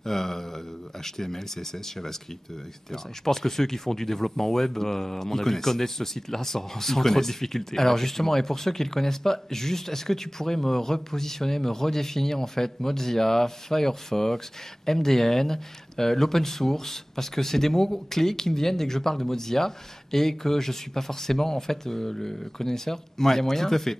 HTML, euh, CSS, JavaScript, euh, etc. Je pense que ceux qui font du développement web, euh, à mon avis, connaissent. ce site-là sans, sans trop de difficultés. Alors justement, et pour ceux qui ne le connaissent pas, juste, est-ce que tu pourrais me repositionner, me redéfinir en fait Mozilla, Firefox, MDN, l'open source, parce que c'est des mots clés qui me viennent dès que je parle de Mozilla et que je suis pas forcément en fait le connaisseur. Ouais, tout à fait,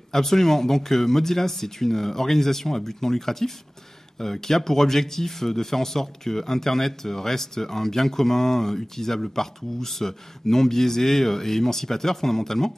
absolument. Donc Mozilla, c'est une organisation à but non lucratif euh, qui a pour objectif de faire en sorte que Internet reste un bien commun, euh, utilisable par tous, non biaisé euh, et émancipateur fondamentalement.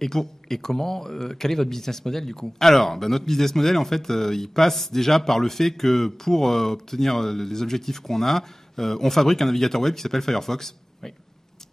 et, pour... et, comment Quel est votre business model du coup? Alors, bah, notre business model, en fait, il passe déjà par le fait que pour obtenir les objectifs qu'on a, on fabrique un navigateur web qui s'appelle Firefox. Oui.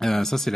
ça, c'est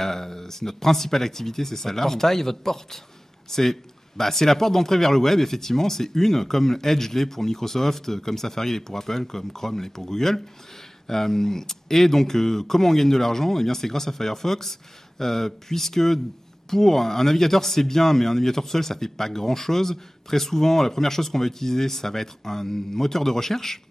notre principale activité, c'est ça là. Votre portail, votre porte. C'est bah, c'est la porte d'entrée vers le web, effectivement. C'est une, comme Edge l'est pour Microsoft, comme Safari l'est pour Apple, comme Chrome l'est pour Google. Euh, et donc, euh, comment on gagne de l'argent? Eh bien, c'est grâce à Firefox, euh, puisque pour un navigateur, c'est bien, mais un navigateur seul, ça fait pas grand-chose. Très souvent, la première chose qu'on va utiliser, ça va être un moteur de recherche.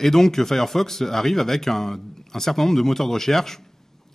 Et donc, Firefox arrive avec un, un certain nombre de moteurs de recherche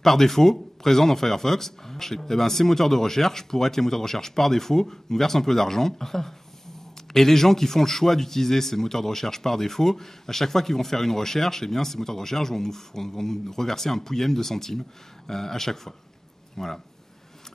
par défaut présents dans Firefox. Eh ben, ces moteurs de recherche, pour être les moteurs de recherche par défaut, nous versent un peu d'argent. Et les gens qui font le choix d'utiliser ces moteurs de recherche par défaut, à chaque fois qu'ils vont faire une recherche, eh bien, ces moteurs de recherche vont nous, vont nous reverser un pouillème de centimes euh, à chaque fois. Voilà.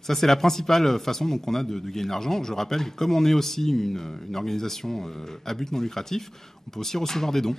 Ça, c'est la principale façon donc on a de, de gagner de l'argent. Je rappelle que comme on est aussi une, une organisation euh, à but non lucratif, on peut aussi recevoir des dons.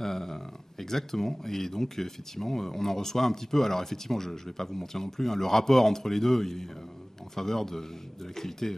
Euh, exactement. Et donc, effectivement, euh, on en reçoit un petit peu. Alors, effectivement, je ne vais pas vous mentir non plus. Hein, le rapport entre les deux il est euh, en faveur de, l'activité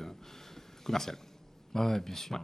commerciale. Oui, bien sûr.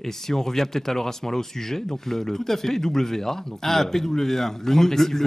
Et si on revient peut-être alors à ce moment-là au sujet, donc le, Tout à fait. PWA. Donc ah, PWA, le,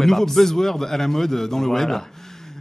nouveau buzzword à la mode dans le web.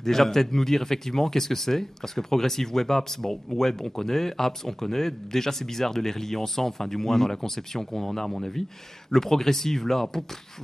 Déjà, peut-être nous dire effectivement qu'est-ce que c'est, parce que Progressive Web Apps, bon, web on connaît, apps on connaît. Déjà, c'est bizarre de les relier ensemble, enfin, du moins mm. dans la conception qu'on en a, à mon avis. Le Progressive, là,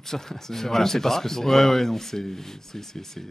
ça, voilà, c'est pas ce que c'est. Ouais, ouais, non, c'est,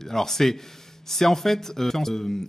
alors c'est, c'est en fait euh,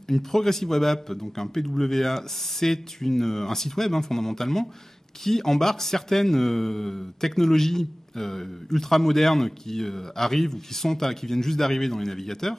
une Progressive Web App, donc un PWA, c'est une un site web hein, fondamentalement qui embarque certaines euh, technologies euh, ultra modernes qui arrivent ou qui sont qui viennent juste d'arriver dans les navigateurs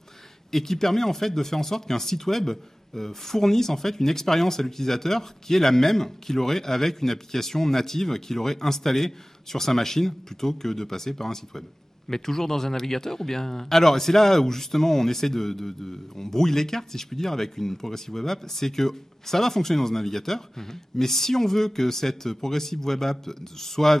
et qui permet en fait de faire en sorte qu'un site web euh, fournissent en fait une expérience à l'utilisateur qui est la même qu'il aurait avec une application native qu'il aurait installée sur sa machine plutôt que de passer par un site web. Mais toujours dans un navigateur ou bien? Alors c'est là où justement on essaie de, de, de, on brouille les cartes si je puis dire avec une progressive web app, c'est que ça va fonctionner dans un navigateur, Mhm. mais si on veut que cette progressive web app soit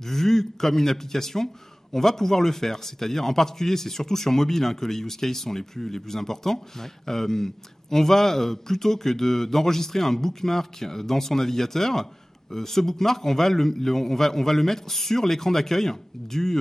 vue comme une application, on va pouvoir le faire. C'est-à-dire, en particulier, c'est surtout sur mobile hein, que les use cases sont les plus les plus importants. Ouais. Euh, on va euh, plutôt que de- d'enregistrer un bookmark euh, dans son navigateur, euh, ce bookmark, on va le, le- on va on va le mettre sur l'écran d'accueil du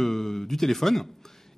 du téléphone.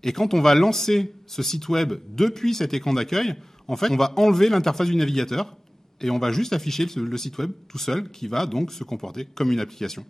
Et quand on va lancer ce site web depuis cet écran d'accueil, en fait, on va enlever l'interface du navigateur et on va juste afficher le, le site web tout seul, qui va donc se comporter comme une application,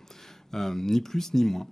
ni plus ni moins.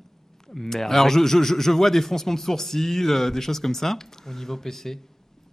Alors je, je, vois des froncements de sourcils, euh, des choses comme ça. Au niveau PC.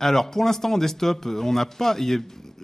Alors pour l'instant en desktop, on n'a pas, il y a-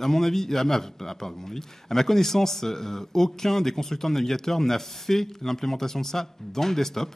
à mon avis, à ma, ah, mon avis, à ma connaissance, euh, aucun des constructeurs de navigateurs n'a fait l'implémentation de ça dans le desktop,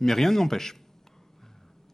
mais rien ne l'empêche.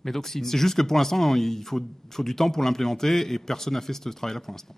mais donc si C'est juste que pour l'instant, il faut, il faut du temps pour l'implémenter et personne n'a fait ce travail-là pour l'instant.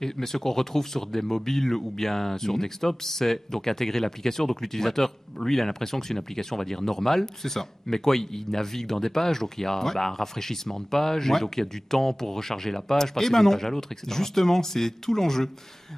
Et- mais ce qu'on retrouve sur des mobiles ou bien sur Mhm. desktop, c'est donc intégrer l'application. Donc l'utilisateur, lui, il a l'impression que c'est une application, on va dire, normale. C'est ça. Mais quoi, il, il navigue dans des pages, donc il y a Ouais. bah, un rafraîchissement de page, Ouais. et donc il y a du temps pour recharger la page, passer Eh ben d'une page à l'autre, etc. Justement, c'est tout l'enjeu.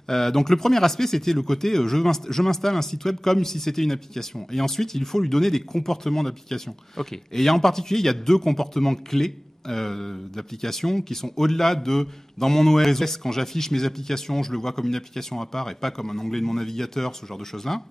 Euh, donc le premier aspect, c'était le côté euh, je m'inst- je m'installe un site web comme si c'était une application. Et ensuite, il faut lui donner des comportements d'application. Ok. Et en particulier, il y a deux comportements clés euh, d'application qui sont au-delà de dans mon OS quand j'affiche mes applications, je le vois comme une application à part et pas comme un onglet de mon navigateur, ce genre de choses-là.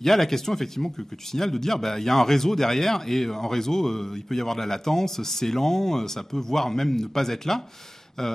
Il y a la question effectivement que, tu signales de dire bah il y a un réseau derrière et euh, en réseau euh, il peut y avoir de la latence, c'est lent, ça peut voire même ne pas être là.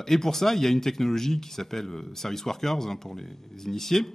Et pour ça, il y a une technologie qui s'appelle Service Workers hein, pour les initiés,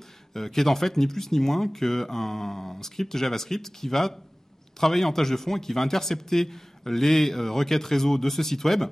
qui est en fait ni plus ni moins qu'un script JavaScript qui va travailler en tâche de fond et qui va intercepter les euh, requêtes réseau de ce site web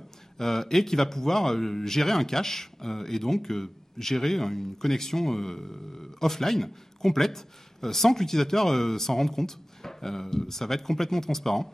euh, et qui va pouvoir euh, gérer un cache et donc gérer une connexion offline complète sans que l'utilisateur s'en rende compte. Ça va être complètement transparent.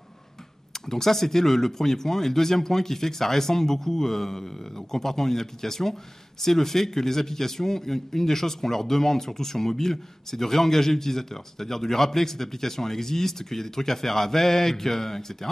Donc ça, c'était le, le premier point. Et le deuxième point qui fait que ça ressemble beaucoup euh, au comportement d'une application, c'est le fait que les applications, une, une des choses qu'on leur demande, surtout sur mobile, c'est de réengager l'utilisateur. C'est-à-dire de lui rappeler que cette application, elle existe, qu'il y a des trucs à faire avec, euh, etc.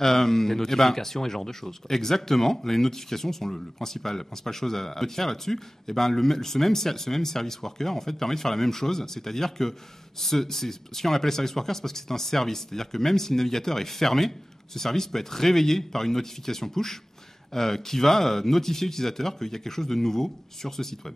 Euh, Des eh ben, notifications et ce genre de choses. quoi. Exactement. Les notifications sont le, le principal, la principale chose à, à faire là-dessus. Et ben, le, ce même, ser- ce même service worker, en fait, permet de faire la même chose. C'est-à-dire que ce, c'est, ce qu'on appelle service worker, c'est parce que c'est un service. C'est-à-dire que même si le navigateur est fermé, ce service peut être réveillé par une notification push euh, qui va euh, notifier l'utilisateur qu'il y a quelque chose de nouveau sur ce site web.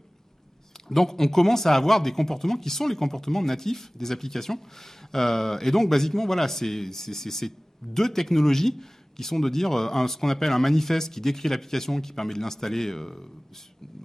Donc, on commence à avoir des comportements qui sont les comportements natifs des applications. Euh, et donc, basiquement, voilà, c'est deux technologies qui sont de dire euh, ce qu'on appelle un manifeste qui décrit l'application, qui permet de l'installer euh,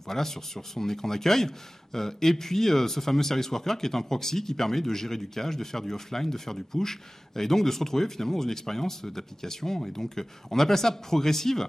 voilà, sur, sur son écran d'accueil. Euh, et puis ce fameux service worker qui est un proxy qui permet de gérer du cache, de faire du offline, de faire du push, et donc de se retrouver finalement dans une expérience d'application. Et donc on appelle ça progressive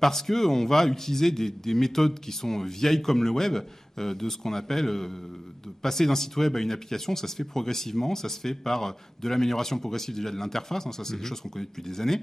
parce que on va utiliser des, des méthodes qui sont vieilles comme le web, de ce qu'on appelle euh, de passer d'un site web à une application. Ça se fait progressivement, ça se fait par euh, de l'amélioration progressive déjà de l'interface. hein, ça c'est des choses qu'on connaît depuis des années.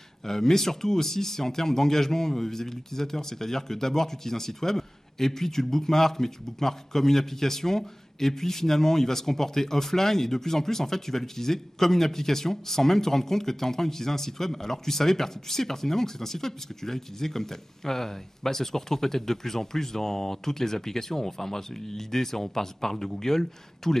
Euh, mais surtout aussi, c'est en termes d'engagement euh, vis-à-vis de l'utilisateur. C'est-à-dire que d'abord, tu utilises un site web, et puis tu le bookmark, mais tu le bookmark comme une application, et puis finalement, il va se comporter offline, et de plus en plus, en fait, tu vas l'utiliser comme une application, sans même te rendre compte que tu es en train d'utiliser un site web, alors que tu, savais tu sais pertinemment que c'est un site web, puisque tu l'as utilisé comme tel. Ouais. Bah, c'est ce qu'on retrouve peut-être de plus en plus dans toutes les applications. Enfin, moi, l'idée, c'est on parle de Google. Tous les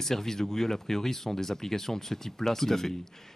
services de Google, a priori, sont des applications de ce type-là, Tout si, à fait.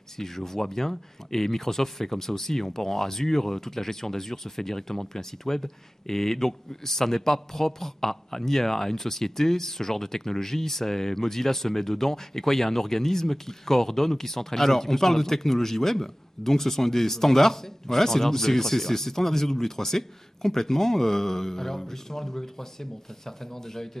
Si je vois bien. Et Microsoft fait comme ça aussi. On part en Azure, euh, toute la gestion d'Azure se fait directement depuis un site web. Et donc, ça n'est pas propre à, à- ni à, à une société, ce genre de technologie. Mozilla se met dedans. Et quoi, il y a un organisme qui coordonne ou qui centralise Alors, on parle de technologie web, donc ce sont des standards. W3C. Voilà, c'est Standards c'est- W3C, c'est- c'est- ouais. c'est standardisé W3C, complètement. euh, Alors justement le W3C, bon, tu as certainement déjà été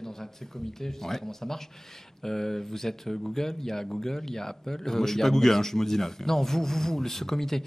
dans un de ces comités, je sais Ouais. pas comment ça marche. Euh, vous êtes euh, Google, il y a Google, il y a Apple. euh, moi, je suis y a pas Google, hein, je suis Mozilla. Non, vous, vous, vous, le- ce comité.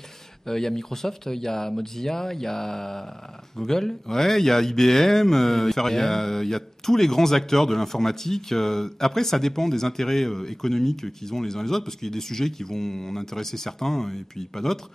Il y a Microsoft, il y a Mozilla, il y a Google. Ouais, il y a IBM, il y y a tous les grands acteurs de l'informatique. après, ça dépend des intérêts économiques qu'ils ont les uns les autres, parce qu'il y a des sujets qui vont en intéresser certains et puis pas d'autres.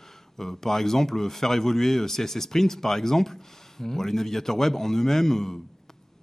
Par exemple, faire évoluer CSS Print, par exemple. Bon, les navigateurs web en eux-mêmes,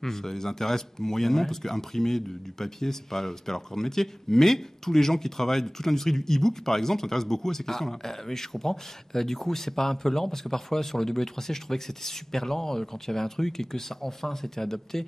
Hmm. Ça les intéresse moyennement parce qu'imprimer du, du, papier, c'est pas, pas leur corps de métier. Mais tous les gens qui travaillent, toute l'industrie du e-book, par exemple, s'intéressent beaucoup à ces questions-là. Ah, euh, oui, je comprends. Euh, du coup, c'est pas un peu lent? Parce que parfois sur le W3C, je trouvais que c'était super lent euh, quand il y avait un truc et que ça enfin s'était adopté.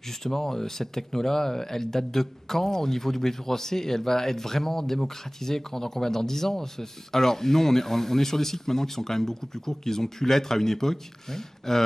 Justement, cette techno-là, elle date de quand au niveau W3C et elle va être vraiment démocratisée quand, dans combien? Dans 10 ans? Alors non, on est, on est sur des cycles maintenant qui sont quand même beaucoup plus courts qu'ils ont pu l'être à une époque. Oui.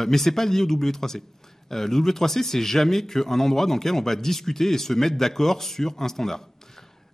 mais c'est pas lié au W3C. Euh, le W3C, c'est jamais qu'un endroit dans lequel on va discuter et se mettre d'accord sur un standard.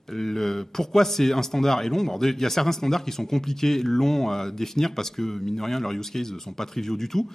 Le, pourquoi c'est un standard et long? Il y a certains standards qui sont compliqués, longs à définir parce que, mine de rien, leurs use cases sont pas triviaux du tout.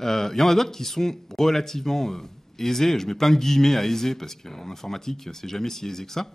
Euh, il y en a d'autres qui sont relativement euh, aisés. Je mets plein de guillemets à aisés parce qu'en informatique, c'est jamais si aisé que ça.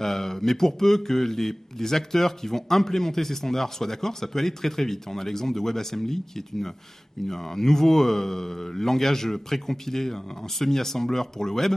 Euh, mais pour peu que les, les, acteurs qui vont implémenter ces standards soient d'accord, ça peut aller très très vite. On a l'exemple de WebAssembly, qui est une, une un nouveau euh, langage précompilé, un, un semi-assembleur pour le web.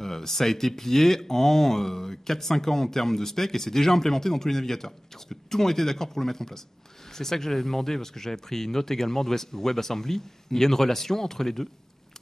Euh, ça a été plié en 4-5 ans en termes de spec et c'est déjà implémenté dans tous les navigateurs. Parce que tout le monde était d'accord pour le mettre en place. C'est ça que j'allais demander, parce que j'avais pris note également de WebAssembly. Il y a une relation entre les deux?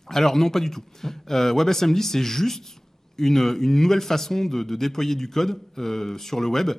Alors non, pas du tout. Euh, WebAssembly, c'est juste une, une nouvelle façon de, de déployer du code euh, sur le web.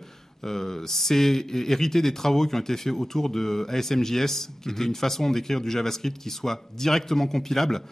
Euh, c'est hérité des travaux qui ont été faits autour de ASMJS, qui était mhm. une façon d'écrire du JavaScript qui soit directement compilable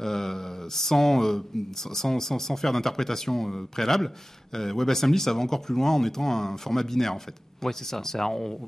euh, sans, euh, sans, sans, sans, faire d'interprétation euh, préalable. WebAssembly, ça va encore plus loin en étant un format binaire en fait. Oui, c'est ça.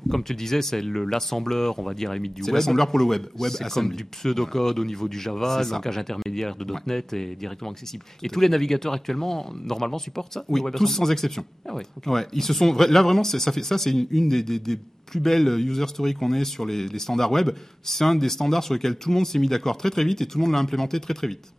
comme tu le disais, c'est l'assembleur, on va dire, à la limite du web. C'est l'assembleur pour le web. web c'est comme du pseudo-code au niveau du Java, le langage intermédiaire de .NET est directement accessible. Et tous les navigateurs actuellement, normalement, supportent ça Oui, tous sans exception. Ah ouais, ouais, ils se sont là vraiment, ça fait ça, c'est une, une des, des, des, plus belles user stories qu'on ait sur les, les standards web. C'est un des standards sur lesquels tout le monde s'est mis d'accord très très vite et tout le monde l'a implémenté très très vite.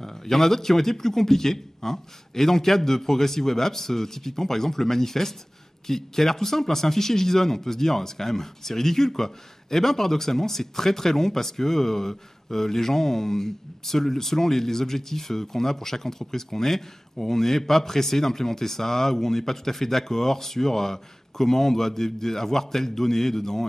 Euh, il y en a d'autres qui ont été plus compliqués. Hein. Et dans le cadre de Progressive Web Apps, euh, typiquement par exemple le manifeste, qui, qui a l'air tout simple, hein, c'est un fichier JSON, on peut se dire, c'est quand même, c'est ridicule quoi. Eh ben paradoxalement, c'est très très long parce que euh, euh les gens, ont, selon les, les objectifs qu'on a pour chaque entreprise qu'on est, on n'est pas pressé d'implémenter ça ou on n'est pas tout à fait d'accord sur euh, comment on doit avoir telle donnée dedans,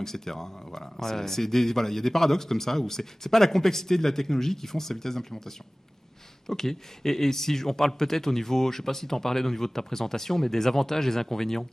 etc. Voilà, ouais, c'est des, voilà, il y a des paradoxes comme ça où c'est c'est pas la complexité de la technologie qui font sa vitesse d'implémentation. Ok. Et, et, si on parle peut-être au niveau, je sais pas si tu en parlais au niveau de ta présentation, mais des avantages des inconvénients.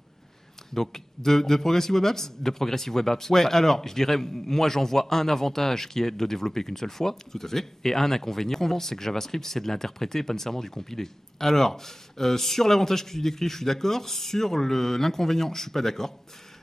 Donc, de, de Progressive Web Apps De Progressive Web Apps. Ouais, alors. Je dirais, moi, j'en vois un avantage qui est de développer qu'une seule fois. Tout à fait. Et un inconvénient, c'est que JavaScript, c'est de l'interpréter, pas nécessairement du compiler. Alors, euh, sur l'avantage que tu décris, je suis d'accord. Sur l'inconvénient, je suis pas d'accord.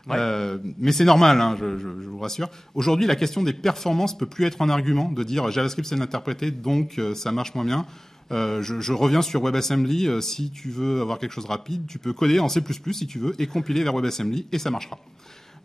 Ouais. Euh, mais c'est normal, hein, je, je, je, vous rassure. Aujourd'hui, la question des performances peut plus être un argument de dire JavaScript c'est l'interpréter, donc euh, ça marche moins bien. Euh, je, je, reviens sur WebAssembly. Euh, si tu veux avoir quelque chose de rapide, tu peux coder en C++ si tu veux et compiler vers WebAssembly et ça marchera.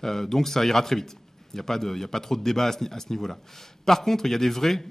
Euh, donc ça ira très vite. Il n'y a, pas de, il a pas trop de débat à ce, niveau-là. Par contre, il y a des vraies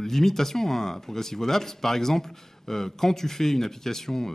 limitations hein, à Progressive Web Apps. Par exemple, quand tu fais une application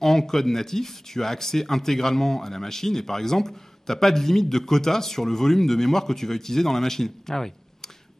en code natif, tu as accès intégralement à la machine et par exemple, tu n'as pas de limite de quota sur le volume de mémoire que tu vas utiliser dans la machine. Ah oui.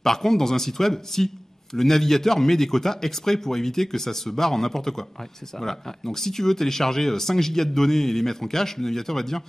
Par contre, dans un site web, si le navigateur met des quotas exprès pour éviter que ça se barre en n'importe quoi. Ouais, c'est ça. Voilà. Ouais. Donc si tu veux télécharger 5 gigas de données et les mettre en cache, le navigateur va te dire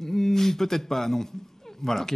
mmm, peut-être pas, non. Voilà. Ok.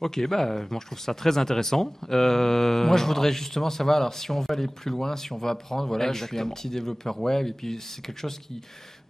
Ok, bah, moi je trouve ça très intéressant. Euh... Moi je voudrais justement savoir, alors si on veut aller plus loin, si on veut apprendre, voilà, Exactement. je suis un petit développeur web et puis c'est quelque chose qui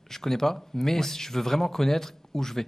je connais pas, mais ouais. je veux vraiment connaître où je vais.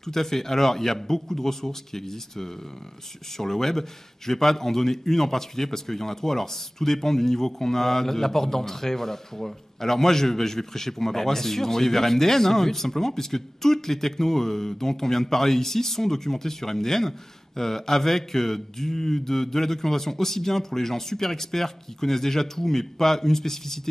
Tout à fait. Alors, il y a beaucoup de ressources qui existent euh, sur le web. Je ne vais pas en donner une en particulier parce qu'il y en a trop. Alors, tout dépend du niveau qu'on a. La, de, la porte d'entrée, voilà. Pour, euh... Alors, moi, je, je, vais prêcher pour ma paroisse et vous envoyer vers MDN, hein, tout simplement, puisque toutes les technos euh, dont on vient de parler ici sont documentées sur MDN euh, avec euh, du, de, de, la documentation aussi bien pour les gens super experts qui connaissent déjà tout, mais pas une spécificité,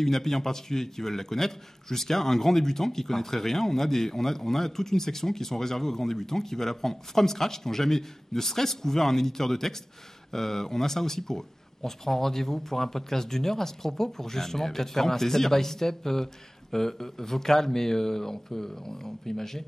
une API en particulier qui veulent la connaître, jusqu'à un grand débutant qui connaîtrait rien. On a, des, on, a, on a toute une section qui sont réservées aux grands débutants qui veulent apprendre from scratch, qui n'ont jamais ne serait-ce couvert un éditeur de texte. Euh, on a ça aussi pour eux. On se prend rendez-vous pour un podcast d'une heure à ce propos, pour justement ah, peut-être faire un plaisir. step by step euh, euh, vocal, mais on, peut, on, on peut imaginer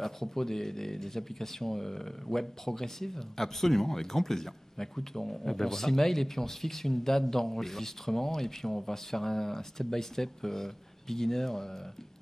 à propos des, des, des applications euh, web progressives Absolument, avec grand plaisir. Bah, écoute, on, on, ben on voilà. s'email et puis on se fixe une date d'enregistrement et puis on va se faire un step by step euh, beginner euh,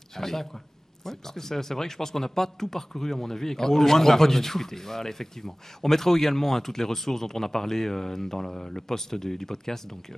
sur Allez. ça, quoi. Ouais, parce que c'est vrai que je pense qu'on n'a pas tout parcouru à mon avis. Et oh, loin de pas du tout. Voilà, effectivement. On mettra également hein, toutes les ressources dont on a parlé euh, dans le, le post de, du podcast. Donc, euh,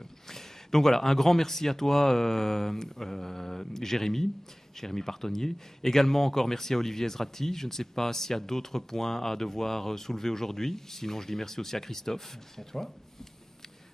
Donc voilà, un grand merci à toi, Jérémy. Jérémy Partonnier. Également encore merci à Olivier Zrati. Je ne sais pas s'il y a d'autres points à devoir soulever aujourd'hui. Sinon, je dis merci aussi à Christophe. Merci à toi.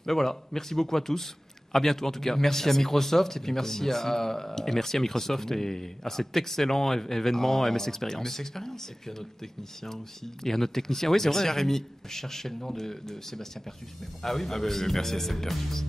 Ben voilà, merci beaucoup à tous. À bientôt en tout cas. Merci, à Microsoft et puis merci, À, et merci à Microsoft et à cet excellent événement ah, MS Experience. MS Experience. Et puis à notre technicien aussi. Et à notre technicien, oui c'est vrai. Merci à Rémi. Je cherchais le nom de, Sébastien Pertus, mais bon. Ah oui, bah, ah, bah, merci à Sébastien Pertus.